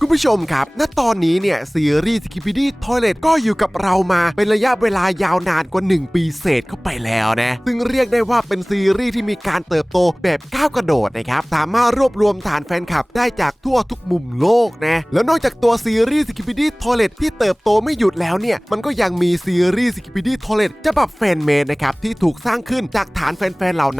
คุณผู้ชมครับ ณ ตอนนี้เนี่ยซีรีส์ Skibidi Toilet ก็อยู่กับเรามาเป็นระยะเวลายาวนานกว่า 1 ปีเศษเข้าไปแล้วนะ ซึ่งเรียกได้ว่าเป็นซีรีส์ที่มีการเติบโตแบบก้าวกระโดดนะครับ สามารถรวบรวมฐานแฟนคลับได้จากทั่วทุกมุมโลกนะ แล้วนอกจากตัวซีรีส์ Skibidi Toilet ที่เติบโตไม่หยุดแล้วเนี่ย มันก็ยังมีซีรีส์ Skibidi Toilet ฉบับแฟนเมดนะครับที่ถูกสร้างขึ้นจากฐานแฟนๆเหล่า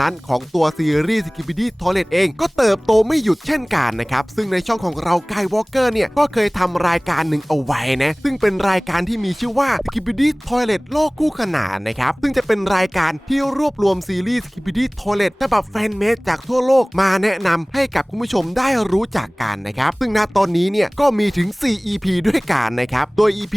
นั้น ของตัวซีรีส์ Skibidi Toilet เอง ก็เติบโตไม่หยุดเช่นกันนะครับซึ่งในช่องของเราไกวอลเกอร์เนี่ยก็เคยทำรายการหนึ่งเอาไว้นะ ซึ่งเป็นรายการที่มีชื่อว่า Skibidi Toilet โลกคู่ขนานนะครับ ซึ่งจะเป็นรายการที่รวบรวมซีรีส์ Skibidi Toilet ฉบับแฟนเมดจากทั่วโลกมาแนะนำให้กับคุณผู้ชมได้รู้จักกันนะครับ ซึ่งณตอนนี้เนี่ยก็มีถึง 4 EP ด้วยกันนะครับ โดย EP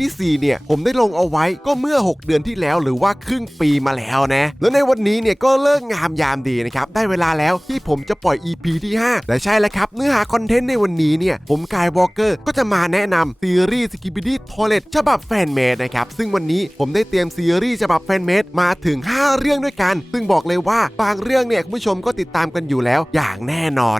ที่ 4 เนี่ย ผมได้ลงเอาไว้ก็เมื่อ 6 เดือนที่แล้วหรือว่าครึ่งปีมาแล้วนะ แล้วในวันนี้เนี่ยก็เลิกงามยามดีนะครับ ได้เวลาแล้วที่ผมจะปล่อย EP ที่ 5 และใช่แล้วครับ เนื้อหาคอนเทนต์ในวันนี้เนี่ยผมกายวอลเกอร์ก็จะมาแนะนำซีรีส์ Skibidi Toilet ฉบับแฟนเมดนะครับ ซึ่งวันนี้ผมได้เตรียมซีรีส์ฉบับแฟนเมดมาถึง 5 เรื่องด้วยกัน ซึ่งบอกเลยว่าบางเรื่องเนี่ยคุณผู้ชมก็ติดตามกันอยู่แล้ว อย่างแน่นอน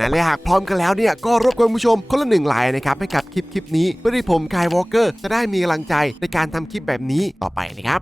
นะและหากพร้อมกันแล้วเนี่ยก็รบกวนคุณผู้ชมคนละหนึ่งไลน์นะครับให้กับคลิปคลิปนี้เพื่อที่ผมกายวอลเกอร์จะได้มีกำลังใจในการทำคลิปแบบนี้ต่อไปนะครับ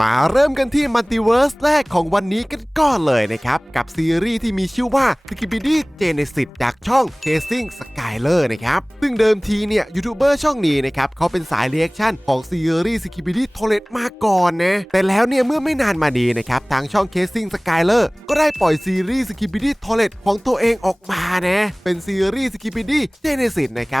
มาเริ่มกันที่มัลติเวิร์สแรกของวันนี้กันก่อนเลยนะครับ กับซีรีส์ที่มีชื่อว่า Skibidi Genesis จากช่อง Chasing Skyler นะครับ ซึ่งเดิมทีเนี่ยยูทูบเบอร์ช่องนี้นะครับเขาเป็นสายเรีแอคชั่นของซีรีส์ Skibidi Toilet มาก่อนนะ แต่แล้วเนี่ยเมื่อไม่นานมานี้นะครับ ทางช่อง Chasing Skyler ก็ได้ปล่อยซีรีส์ Skibidi Toilet ของตัวเองออกมานะ เป็นซีรีส์ Skibidi Genesis นะครั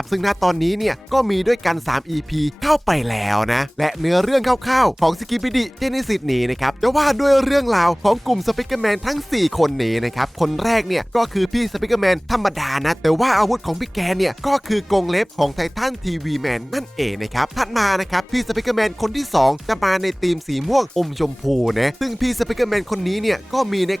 บ ซึ่งณตอนนี้เนี่ยก็มีด้วยกัน 3 EP เข้าไปแล้วนะ และเนื้อเรื่องคร่าวๆของ Skibidi Genesis นี้นะครับจะว่าด้วยเรื่องราวของกลุ่มสปิเกอร์แมนทั้ง 4 คนนี้นะครับคนแรกเนี่ยก็คือพี่สปิเกอร์แมนธรรมดานะ แต่ว่าอาวุธของพี่แกเนี่ยก็คือกรงเล็บของไททันทีวีแมนนั่นเองนะครับถัดมานะครับพี่สปิเกอร์แมนคนที่ 2 จะมาในธีมสีม่วงอมชมพูนะซึ่งพี่สปิเกอร์แมนคนนี้เนี่ยก็มีเน็ก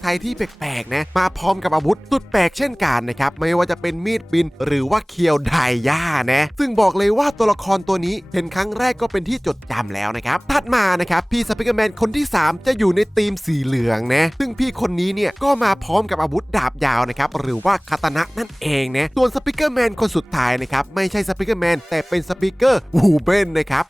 ไทที่แปลกๆนะมาพร้อมกับอาวุธสุดแปลกเช่นกันนะครับไม่ว่าจะเป็นมีดบินหรือว่าเคียวไดย่านะซึ่งบอกเลยว่าตัวละครตัวนี้เห็นครั้งแรกก็เป็นที่จดจำแล้วนะครับถัดมานะครับพี่สปิเกอร์แมนคนที่ 3 จะอยู่ในธีมสีเหลืองนะ ซึ่งพี่คนนี้เนี่ยก็มาพร้อมกับอาวุธดาบยาวนะครับ หรือว่าคาตานะนั่นเองนะ ส่วนสปิเกอร์แมนคนสุดท้ายนะครับ ไม่ใช่สปิเกอร์แมนแต่เป็นสปิเกอร์วูเบนนะครับ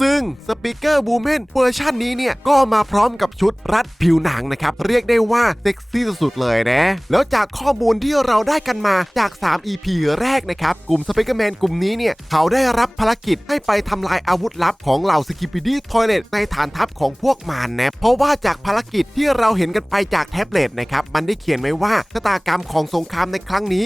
ซึ่งสปิเกอร์วูเมนเวอร์ชันนี้เนี่ยก็มาพร้อมกับชุดรัดผิวหนังนะครับ เรียกได้ว่าเซ็กซี่สุดๆเลยนะ แล้วจากข้อมูลที่เราได้กันมาจาก 3 EP แรกนะครับ กลุ่มสปิเกอร์แมนกลุ่มนี้เนี่ยเขาได้รับภารกิจให้ไปทำลายอาวุธลับของเหล่าสกิป i ดี้ทอยเลตในฐานทัพของพวกมันนะเพราะว่าจากภารกิจที่เราเห็นกันไปจากแท็บเล็ตนะครับมันได้เขียนไว้ว่าชะตากรรมของสงครามในครั้งนี้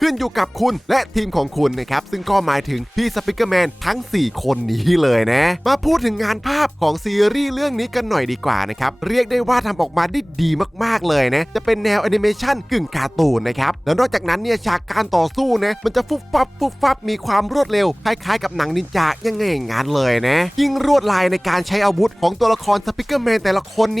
ขึ้นอยู่กับคุณและทีมของคุณนะครับซึ่งก็หมายถึงพี่สปิเกอร์แมนทั้ง 4 คนนี้เลยนะ มาพูดถึงงานภาพของซีรีส์เรื่องนี้กันหน่อยดีกว่านะครับเรียกได้ว่าทำออกมาได้ดีมากๆเลยนะจะเป็นแนวแอนิเมชันกึ่งการ์ตูนนะครับแล้วนอกจากนั้นเนี่ยฉากการต่อสู้นะมันจะฟุบฟับฟุบฟับมีความรวดเร็วคล้ายๆกับหนังนินจายังไงอย่างนั้นเลยนะยิ่งรวดลายในการใช้อาวุธของตัวละครสปิเกอร์แมนแต่ละคนเ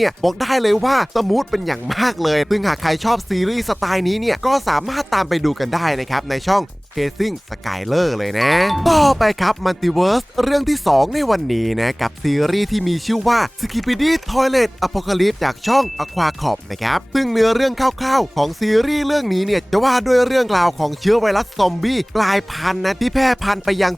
นี่ยบอกได้เลยว่าสมูทเป็นอย่างมากเลย ซึ่งหากใครชอบซีรีส์สไตล์นี้เนี่ยก็สามารถตามไปดูกันได้นะครับในช่อง Casing Skyler เลยนะ ต่อไปครับ Multiverse เรื่องที่ 2 ในวันนี้นะ กับซีรีส์ที่มีชื่อว่า Skibidi Toilet Apocalypse จากช่อง Aquacop นะครับ ซึ่งเนื้อเรื่องคร่าวๆ ของซีรีส์เรื่องนี้เนี่ย จะว่าด้วยเรื่องราวของเชื้อไวรัสซอมบี้กลายพันธุ์นะ ที่แพร่พันธุ์ไปยัง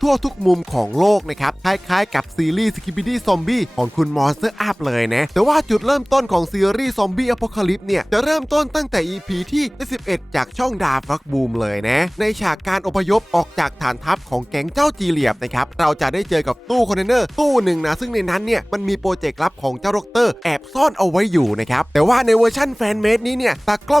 ทั่วทุกมุมของโลกนะครับ คล้ายๆ กับซีรีส์ Skibidi Zombie ของคุณ Monster Up เลยนะ แต่ว่าจุดเริ่มต้นของซีรีส์ Zombie Apocalypse เนี่ยจะเริ่มต้นตั้งแต่ EP ที่ 11 จากช่องดาฟักบูมเลยนะ ในฉากการอพยพออกจากฐานทัพของแก๊งเจ้าจีเหลียบนะครับ เราจะได้เจอกับตู้คอนเทนเนอร์ตู้หนึ่งนะ ซึ่งในนั้นเนี่ยมันมีโปรเจกต์ลับของเจ้าด็อกเตอร์แอบซ่อนเอาไว้อยู่นะครับ แต่ว่าในเวอร์ชั่นแฟนเมดนี้เนี่ยตากล้อ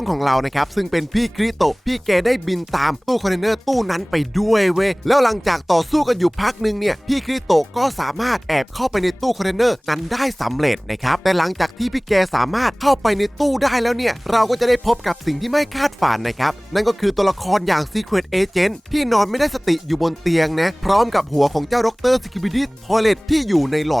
งของเรานะครับ ซึ่งเป็นพี่คริโตพี่แกได้บินตามตู้คอนเทนเนอร์ตู้นั้นไปด้วยเว้ยแล้วหลังจากต่อสู้กันอยู่พักหนึ่งเนี่ยพี่คริโตก็สามารถแอบเข้าไปในตู้คอนเทนเนอร์นั้นได้สำเร็จนะครับแต่หลังจากที่พี่แกสามารถเข้าไปในตู้ได้แล้วเนี่ยเราก็จะได้พบกับสิ่งที่ไม่คาดฝันนะครับนั่นก็คือตัวละครอย่าง Secret Agent ที่นอนไม่ได้สติอยู่บนเตียงนะพร้อมกับหัวของเจ้าดรสกิบิดี้ทอยเลตที่อยู่ในหลอ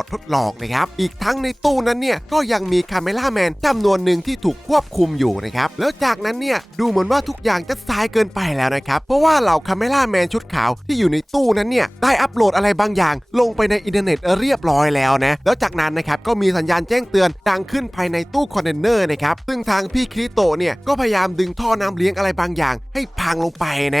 ดทดลองนะครับอีกทั้งในตู้นั้นเนี่ยก็ยังมีคาเมล่าแมนจำนวนหนึ่งที่ถูกควบคุมอยู่นะครับแล้วจากนั้นเนี่ยดูเหมือนว่าทุกอย่างจะสายเกินไปแล้วนะครับเพราะว่าเหล่าคาเมล่าแมนชุดขาวที่อยู่ในตู้นั้นเนี่ยได้อัปโหลดอะไรบางอย่าง ลงไปในอินเทอร์เน็ตเรียบร้อยแล้วนะแล้วจากนั้นนะครับก็มีสัญญาณแจ้งเตือนดังขึ้นภายในตู้คอนเทนเนอร์นะครับซึ่งทางพี่คริโตเนี่ยก็พยายามดึงท่อน้ำเลี้ยงอะไรบางอย่าง ให้พังลงไปน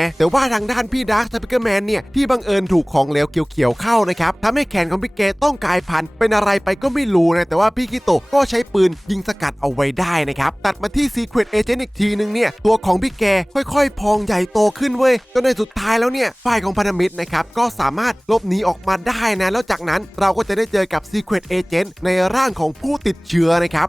ะแต่ว่าทางด้านพี่ดาร์คสปิเกอร์แมนเนี่ยที่บังเอิญถูกของเหลวเขียวๆเข้านะครับทำให้แขนของพี่เกต้องกลายพันธุ์เป็นอะไรไปก็ไม่รู้นะแต่ว่าพี่คริโตะก็ใช้ปืนยิงสกัดเอาไว้ได้นะครับตัดมาที่ Secret Agent อีกทีนึงเนี่ยตัวของพี่แกค่อยๆ พองใหญ่โตขึ้นเว้ยจนในสุดท้ายแล้วเนี่ยฝ่ายของพันธมิตรนะครับก็สามารถหลบหนีออกมาได้นะแล้วจากนั้นเราก็จะได้เจอกับ Secret Agent ในร่างของผู้ติดเชื้อนะครับ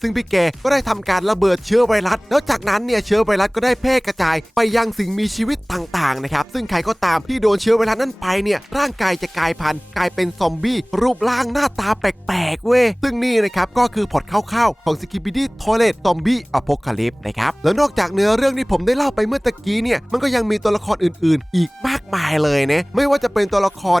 ซึ่งพี่แกก็ได้ทำการระเบิดเชื้อไวรัส แล้วจากนั้นเนี่ยเชื้อไวรัสก็ได้แพร่กระจายไปยังสิ่งมีชีวิตต่างๆนะครับซึ่งใครก็ตามที่โดนเชื้อไวรัสนั้นไปเนี่ยร่างกายจะกลายพันธุ์กลายเป็นซอมบี้รูปร่างหน้าตาแปลกๆเว้ยซึ่งนี่นะครับก็คือพอตคร่าวๆของ s k i b i d y Toilet Zombie Apocalypse นะครับแล้วนอกจากเนื้อเรื่องที่ผมได้เล่าไปเมื่อตะกี้เนี่ยมันก็ยังมีตัวละครอื่นๆ อีกมากมายเลยนะไม่ว่าจะเป็นตัวละคร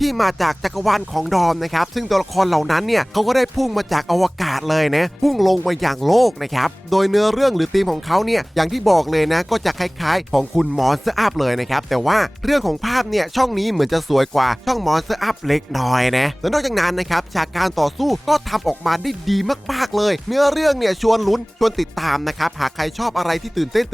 ที่มาจากจักรวาลของดอมนะครับซึ่งตัวละครเหล่านั้นเนี่ยเขาก็ได้พุ่งมาจากอวกาศเลยนะพุ่งลงมาอย่างโลกนะครับโดยเนื้อเรื่องหรือธีมของเขาเนี่ยอย่างที่บอกเลยนะก็จะคล้ายๆ ของคุณมอนสเตอร์อัพเลยนะครับแต่ว่าเรื่องของภาพเนี่ยช่องนี้เหมือนจะสวยกว่าช่องมอนสเตอร์อัพเล็กน้อยนะแล้วนอกจากนั้นนะครับฉากการต่อสู้ก็ทำออกมาได้ดีมากๆเลย เนื้อเรื่องเนี่ยชวนลุ้นชวนติดตามนะครับหากใครชอบอะไรที่ตื่นเต้น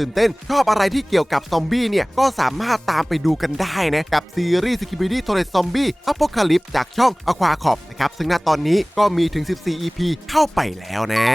ตื่นเต้น ชอบอะไรที่เกี่ยวกับซอมบี้เนี่ยก็สามารถตามไปดูกันได้นะกับซีรีส์ Skibidi Toilet Zombie Apocalypse จากช่อง Aqua Corp นะครับซึ่งณตอนนี้ก็มีถึง 14 EP เข้าไปแล้วนะ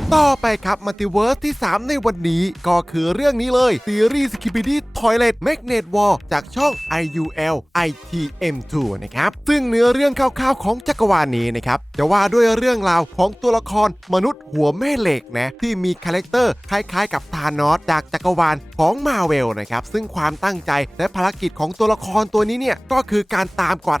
ต่อไปครับมัลติเวิร์สที่ 3 ในวันนี้ก็คือเรื่องนี้เลยซีรีส์ Skibidi Toilet Magnet War จากช่อง IUL ITM2 นะครับ ซึ่งเนื้อเรื่องคร่าวๆของจักรวาลนี้นะครับจะว่าด้วยเรื่องราวของตัวละครมนุษย์หัวแม่เหล็กนะที่มีคาแรคเตอร์คล้ายๆ กับธานอสจากจักรวาลของมาเวลนะครับซึ่งความตั้งใจและภารกิจของตัวละครตัวนี้เนี่ยก็คือการตามกวาด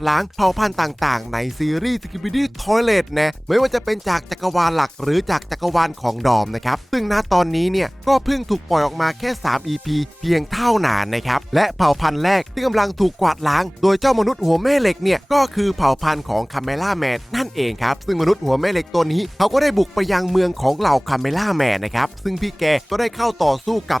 ล้างเผ่าพันธุ์ต่างๆ ในซีรีส์ Skibidi Toilet นะไม่ว่าจะเป็นจากจักรวาลหลักหรือจากจักรวาลของดอมนะครับซึ่งณตอนนี้เนี่ยก็เพิ่งถูกปล่อยออกมาแค่ 3 EP เพียงเท่านั้นนะครับและเผ่าพันธุ์แรกที่กำลังถูกกวาดล้าง โดยเจ้ามนุษย์หัวแม่เหล็กเนี่ยก็คือเผ่าพันธุ์ของคาเมล่าแมนนั่นเองครับซึ่งมนุษย์หัวแม่เหล็กตัวนี้เขาก็ได้บุกไปยังเมืองของเหล่าคาเมล่าแมนนะครับซึ่งพี่แกก็ได้เข้าต่อสู้กับ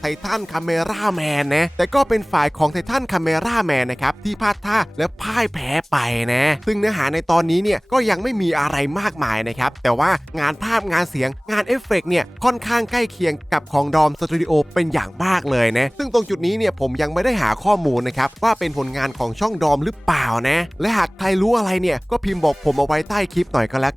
ไททันคาเมล่าแมนนะแต่ก็เป็นฝ่ายของไททันคาเมล่าแมนนะครับที่พลาดท่าและพ่ายแพ้ไปนะ ซึ่งเนื้อหาในตอนนี้เนี่ยก็ยังไม่มีอะไรมากมายนะครับแต่ว่างานภาพงานเสียงงานเอฟเฟกต์เนี่ยค่อนข้างใกล้เคียงกับของดอมสตูดิโอเป็นอย่างมากเลยนะซึ่งตรงจุดนี้เนี่ยผมยังไม่ได้หาข้อมูลนะครับว่าเป็นผลงานของช่องดอมหรือเปล่านะ และหากใครรู้อะไรเนี่ยก็พิมพ์บอกผมเอาไว้ใต้คลิปหน่อยก็แล้ว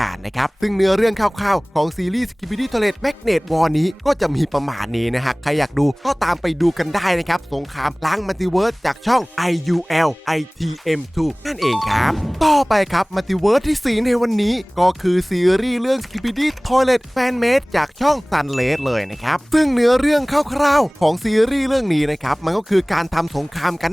กันนะครับซึ่งเนื้อเรื่องคร่าวๆของซีรีส์ Skibidi Toilet Magnet War นี้ก็จะมีประมาณนี้นะฮะใครอยากดูก็ตามไปดูกันได้นะครับสงครามล้างมัลติเวิร์สจากช่อง IUL ITM2 นั่นเองครับ ต่อไปครับมัลติเวิร์สที่ 4 ในวันนี้ ก็คือซีรีส์เรื่อง Skibidi Toilet Fanmade จากช่อง Sunlet เลยนะครับ ซึ่งเนื้อเรื่องคร่าวๆ ของซีรีส์เรื่องนี้นะครับ มันก็คือการทำสงครามกัน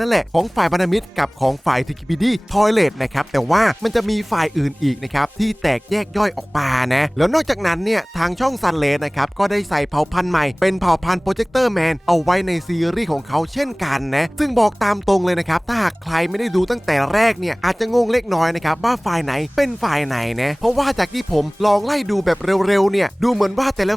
นั่นแหละ ของฝ่ายพันธมิตรกับของฝ่าย Skibidi Toilet นะครับ แต่ว่ามันจะมีฝ่ายอื่นอีกนะครับ ที่แตกแยกย่อยออกมานะ แล้วนอกจากนั้นเนี่ยทางช่อง Sunlet นะครับก็ได้ใส่เผ่าพันธุ์ใหม่เป็นเผ่าพันธุ์โปรเจคเตอร์แมนเอาไว้ในซีรีส์ของเขาเช่นกันนะซึ่งบอกตามตรงเลยนะครับถ้าหากใครไม่ได้ดูตั้งแต่แรกเนี่ยอาจจะงงเล็กน้อยนะครับว่าฝ่ายไหนเป็นฝ่ายไหนนะเพราะว่าจากที่ผมลองไล่ดูแบบเร็วๆเนี่ยดูเหมือนว่าแต่ละ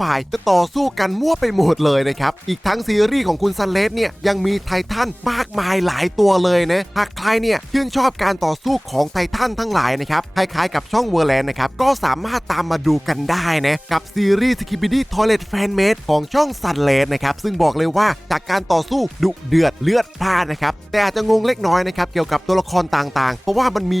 ฝ่ายจะต่อสู้กันมั่วไปหมดเลยนะครับอีกทั้งซีรีส์ของคุณซันเลสเนี่ยยังมีไททันมากมายหลายตัวเลยนะหากใครเนี่ยชื่นชอบการต่อสู้ของไททันทั้งหลายนะครับคล้ายๆกับช่องเวอร์แลนด์นะครับก็สามารถตามมาดูกันได้นะกับซีรีส์ Skibidi Toilet Fanmade ของช่องซันเลสนะครับซึ่งบอกเลยว่าจากการต่อสู้ดุเดือดเลือดพล่านนะครับแต่อาจจะงงเล็กน้อยนะครับเกี่ยวกับตัวละครต่างๆ เพราะว่ามันมี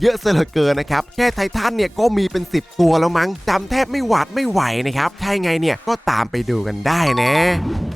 เยอะเสียเหลือเกินนะครับ แค่ไททันเนี่ยก็มีเป็น 10 ตัวแล้วมั้งจำแทบไม่หวาดไม่ไหวนะครับ ถ้าไงเนี่ยก็ตามไปดูกันได้นะ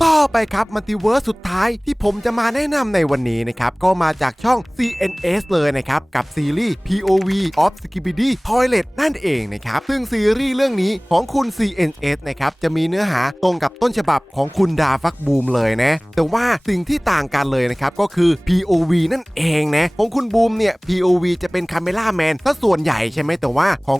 ต่อไปครับมัลติเวิร์สสุดท้ายที่ผมจะมาแนะนำในวันนี้นะครับ ก็มาจากช่อง CNS เลยนะครับ กับซีรีส์ POV of Skibidi Toilet นั่นเองนะครับ ซึ่งซีรีส์เรื่องนี้ของคุณ CNS นะครับ จะมีเนื้อหาตรงกับต้นฉบับของคุณดาฟักบูมเลยนะ แต่ว่าสิ่งที่ต่างกันเลยนะครับ ก็คือ POV นั่นเองนะ ของคุณบูมเนี่ย POV จะเป็นคาเมล่าแมนซะส่วนใหญ่ใช่ไหมแต่ว่าของ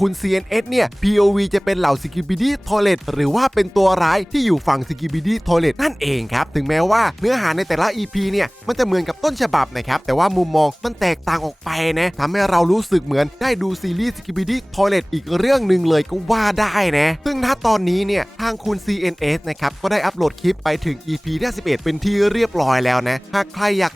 คุณ CNS เนี่ย POV จะเป็นเหล่า Skibidi Toilet หรือว่าเป็นตัวร้ายที่อยู่ฝั่ง Skibidi Toilet นั่นเองครับ ถึงแม้ว่าเนื้อหาในแต่ละ EP เนี่ยมันจะเหมือนกับต้นฉบับนะครับ แต่ว่ามุมมองมันแตกต่างออกไปนะทำให้เรารู้สึกเหมือนได้ดูซีรีส์ Skibidi Toilet อีกเรื่องหนึ่งเลยก็ว่าได้นะ ซึ่งณตอนนี้เนี่ยทางคุณ CNS นะครับก็ได้อัปโหลดคลิปไปถึง EP ที่11เป็นที่เรียบร้อยแล้วนะหากใครอยาก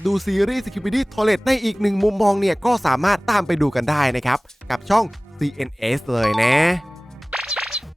ดูซีรีส์ Skibidi Toilet ในอีกหนึ่งมุมมองเนี่ยก็สามารถตามไปดูกันันได้นะครับ กับช่อง CNS เลยนะ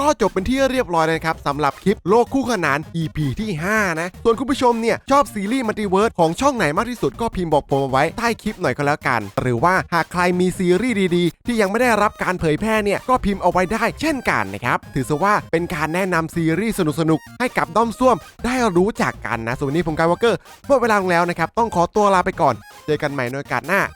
ก็จบเป็นที่เรียบร้อยนะครับสำหรับคลิปโลกคู่ขนาน EP ที่ 5 นะ ส่วนคุณผู้ชมเนี่ย ชอบซีรีส์มัลติเวิร์สของช่องไหนมากที่สุดก็พิมพ์บอกผมเอาไว้ใต้คลิปหน่อยก็แล้วกัน หรือว่าหากใครมีซีรีส์ดีๆ ที่ยังไม่ได้รับการเผยแพร่เนี่ยก็พิมพ์เอาไว้ได้เช่นกันนะครับ ถือซะว่าเป็นการแนะนำซีรีส์สนุกๆให้กับด้อมส้วมได้รู้จักกันนะส่วนวันนี้ผมกายวอลเกอร์หมดเวลาลงแล้วนะครับต้องขอตัวลาไปก่อน เจอกันใหม่ในโอกาสหน้า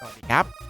สวัสดีครับ